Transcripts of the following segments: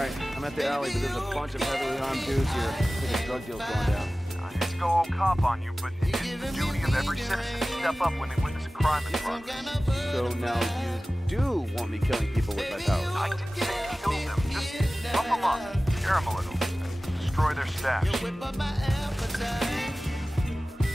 All right, I'm at the alley, but there's a bunch of heavily armed dudes here. I think a drug deal's going down. I hate to go all cop on you, but it's the duty of every citizen to step up when they witness a crime in Some progress. kind of bug So now you do want me killing people with my powers. I didn't say kill them, just rough them up, scare them a little, and destroy their stash. You whip up my appetite.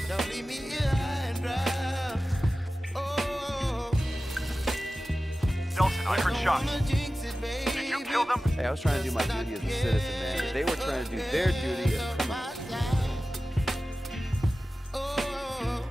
Don't leave me here high and dry. Oh, Delsin, I heard shots. Wanna jinx it, baby. Did you kill them? Hey, I was trying to do my duty as a citizen, man. They were trying to do their duty as criminals. Oh,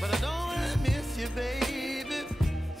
but I don't miss you, baby.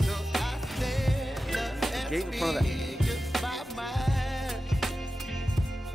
So I stand up and Gate in front of that- speak just my mind.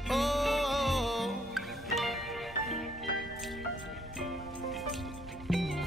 Oh.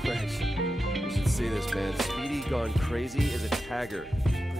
Christ. You should see this, man. Speedy Gone Crazy is a tagger.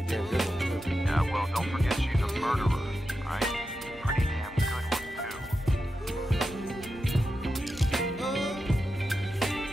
Pretty damn good one. Yeah, well, don't forget she's a murderer, right? Pretty damn good one, too.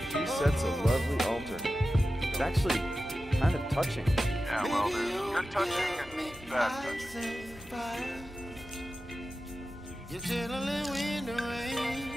She sets a lovely altar. It's actually kind of touching. Yeah, well, there's good touching and bad touching. You're chilling wind and rain.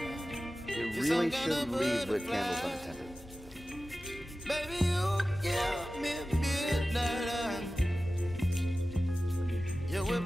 You really shouldn't leave lit candles unattended.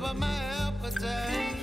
You up my appetite.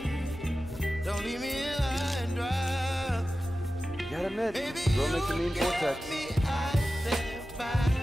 Don't leave me here high and dry. You gotta admit, Baby, girl you makes a mean give vortex. me ice and fire.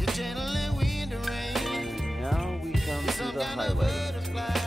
You're channeling wind and rain. And now we come to Some the kind of highlight. butterfly.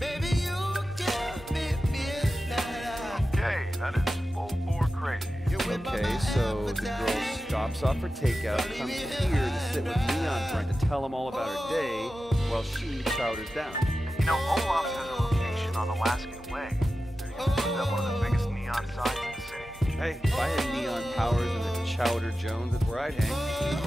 Baby, you give me midnight. Okay, that is full bore crazy. You whip up Okay, so the girl appetite. stops off her takeout, comes here to sit with Neon Friend to tell him all about her day, while she chowders down. You know, Olaf has a location on Alaskan Way. They're used to put up one of the biggest neon signs in the city. Hey, if I had neon powers and a Chowder Jones, that's where I'd hang.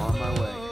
On my way.